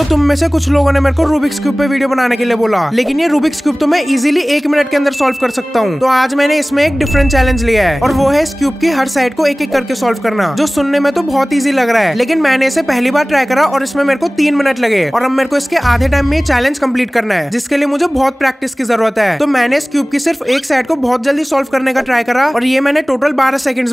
तो तुम में से कुछ लोगों ने मेरे को रूबिक्स क्यूब पे वीडियो बनाने के लिए बोला। लेकिन ये रूबिक्स क्यूब तो मैं इजीली एक मिनट के अंदर सॉल्व कर सकता हूँ। तो आज मैंने इसमें एक डिफरेंट चैलेंज लिया है। और वो है इस क्यूब की हर साइड को एक एक करके सोल्व करना। जो सुनने में तो बहुत ईजी लग रहा है। लेकिन मैंने इसे पहली बार ट्राई करा और इसमें मेरे को तीन मिनट लगे। और अब मेरे को इसके आधे टाइम में चैलेंज कंप्लीट करना है। जिसके लिए मुझे बहुत प्रैक्टिस की ज़रूरत है। तो मैंने इस क्यूब की सिर्फ़ एक साइड को बहुत जल्दी सोल्व करने का ट्राई करा और ये मैंने टोटल बारह सेकंड्स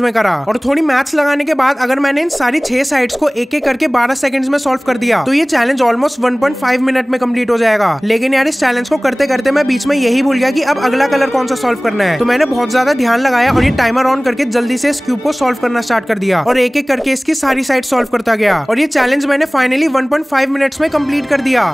में करा। और थोड़ी मैथ्स लगाने के बाद अगर मैंने इन सारी छह साइड्स को एक एक करके बारह सेकंड्स में सॉल्व कर दिया तो ये चैलेंज ऑलमोस्ट 1.5 मिनट में कंप्लीट हो जाएगा। लेकिन यार, इस चैलेंज को करते करते मैं बीच में यही भूल गया कि अब अगला कलर कौन सा सॉल्व करना है। तो मैंने बहुत ज़्यादा ध्यान लगाया और ये टाइमर ऑन करके जल्दी से इस क्यूब को सोल्व करना स्टार्ट कर दिया और एक एक करके इसकी सारी साइड सोल्व करता गया। और ये चैलेंज मैंने फाइनली 1.5 मिनट्स में कंप्लीट कर दिया।